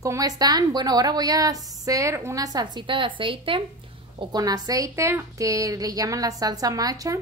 ¿Cómo están? Bueno, ahora voy a hacer una salsita de aceite o con aceite que le llaman la salsa macha.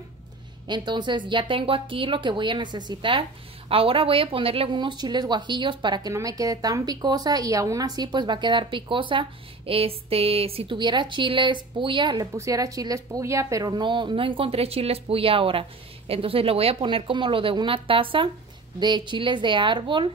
Entonces ya tengo aquí lo que voy a necesitar. Ahora voy a ponerle unos chiles guajillos para que no me quede tan picosa y aún así pues va a quedar picosa. Este, si tuviera chiles puya, le pusiera chiles puya, pero no, no encontré chiles puya ahora. Entonces le voy a poner como lo de una taza de chiles de árbol.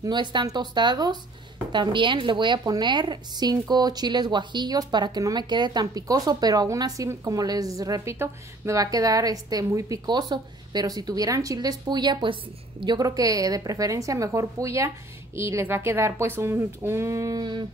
No están tostados también le voy a poner 5 chiles guajillos para que no me quede tan picoso, pero aún así, como les repito, me va a quedar este muy picoso. Pero si tuvieran chiles puya, pues yo creo que de preferencia mejor puya y les va a quedar pues un, un,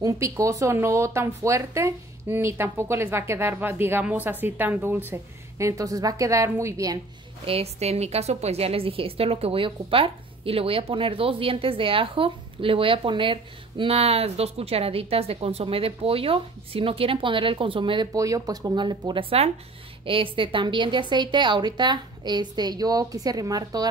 un picoso no tan fuerte, ni tampoco les va a quedar, digamos así, tan dulce. Entonces va a quedar muy bien. Este, en mi caso, pues ya les dije, esto es lo que voy a ocupar y le voy a poner dos dientes de ajo, le voy a poner unas dos cucharaditas de consomé de pollo, si no quieren ponerle el consomé de pollo pues pónganle pura sal, este también de aceite, ahorita este yo quise arrimar toda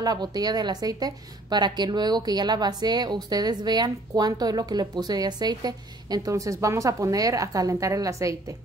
la botella del aceite para que luego que ya la base ustedes vean cuánto es lo que le puse de aceite, entonces vamos a poner a calentar el aceite.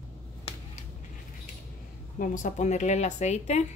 Vamos a ponerle el aceite.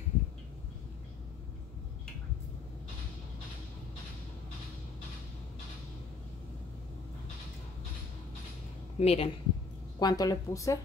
Miren cuánto le puse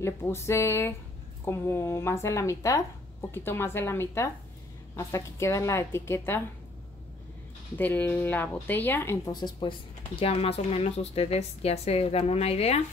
le puse como más de la mitad poquito más de la mitad. Hasta que queda la etiqueta de la botella. Entonces pues ya más o menos ustedes ya se dan una idea.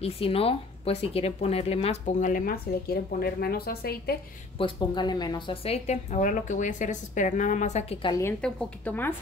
Y si no pues si quieren ponerle más pónganle más. Si le quieren poner menos aceite pues pónganle menos aceite. Ahora lo que voy a hacer es esperar nada más a que caliente un poquito más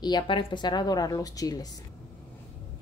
y ya para empezar a dorar los chiles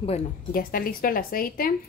bueno, ya está listo el aceite.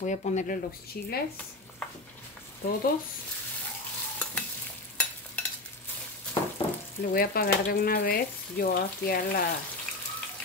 Voy a ponerle los chiles. Todos. Le voy a apagar de una vez yo aquí a la,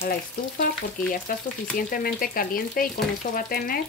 la estufa porque ya está suficientemente caliente y con esto va a tener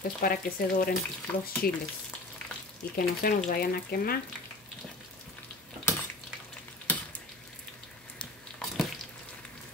pues para que se doren los chiles y que no se nos vayan a quemar.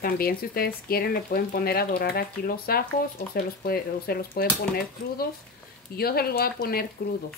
También si ustedes quieren le pueden poner a dorar aquí los ajos o se los puede, o se los puede poner crudos. Yo se los voy a poner crudos.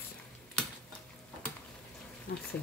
Así.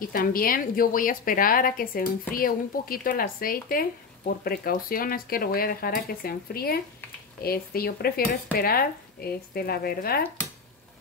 Y también yo voy a esperar a que se enfríe un poquito el aceite. Por precaución es que lo voy a dejar a que se enfríe. Este, yo prefiero esperar, este, la verdad.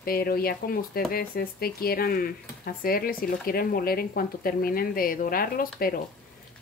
Pero ya como ustedes este, quieran hacerle, si lo quieren moler en cuanto terminen de dorarlos, pero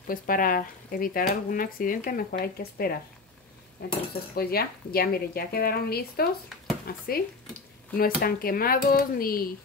pues para evitar algún accidente mejor hay que esperar. Entonces pues ya, ya mire, ya quedaron listos, así. No están quemados ni,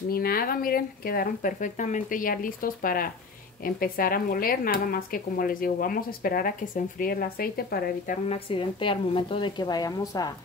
ni nada, miren, quedaron perfectamente ya listos para empezar a moler. Nada más que como les digo, vamos a esperar a que se enfríe el aceite para evitar un accidente al momento de que vayamos a,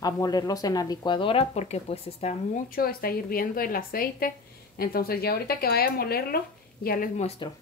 a molerlos en la licuadora. Porque pues está mucho, está hirviendo el aceite. Entonces ya ahorita que vaya a molerlo, ya les muestro.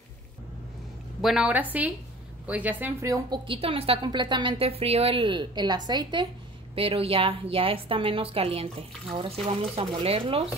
Bueno, ahora sí, pues ya se enfrió un poquito, no está completamente frío el, aceite, pero ya, ya está menos caliente. Ahora sí vamos a molerlos.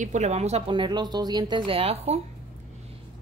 Y pues le vamos a poner los dos dientes de ajo.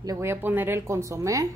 Le voy a poner el consomé.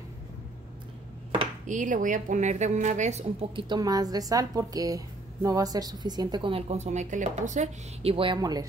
Y le voy a poner de una vez un poquito más de sal porque no va a ser suficiente con el consomé que le puse y voy a moler.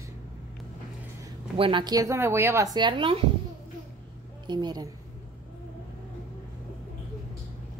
Bueno aquí es donde voy a vaciarlo. Y miren.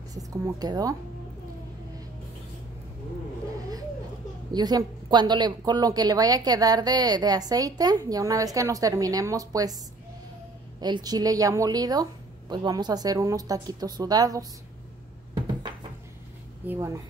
Así es como quedó Yo siempre, cuando le, con lo que le vaya a quedar de, de aceite, ya una vez que nos terminemos pues el chile ya molido, pues vamos a hacer unos taquitos sudados. Y bueno,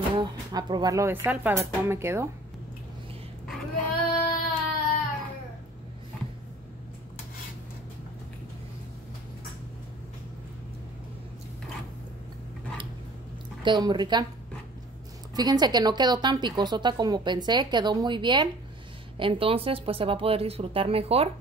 voy a probarlo de sal para ver cómo me quedó. Quedó muy rica. Fíjense que no quedó tan picosota como pensé, quedó muy bien. Entonces, pues se va a poder disfrutar mejor.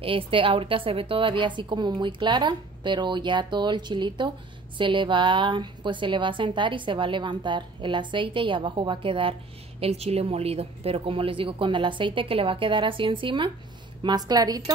este ahorita se ve todavía así como muy clara pero ya todo el chilito se le va pues se le va a sentar y se va a levantar el aceite y abajo va a quedar el chile molido pero como les digo con el aceite que le va a quedar así encima más clarito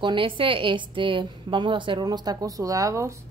con ese este vamos a hacer unos tacos sudados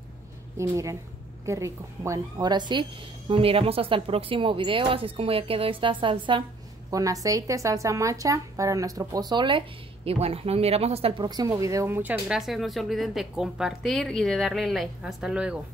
y miren qué rico bueno ahora sí nos miramos hasta el próximo video así es como ya quedó esta salsa con aceite salsa macha para nuestro pozole y bueno, nos miramos hasta el próximo video. Muchas gracias. No se olviden de compartir y de darle like. Hasta luego.